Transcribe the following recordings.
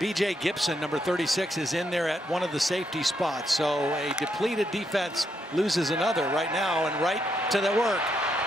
B.J. Gibson, number 36, is in there at one of the safety spots. So a depleted defense loses another right now, and right to the work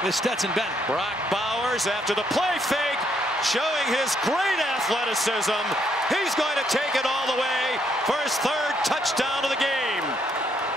is Stetson Bennett. Brock Bowers after the play fake, showing his great athleticism. He's going to take it all the way for his third touchdown of the game.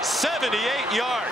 78 yards.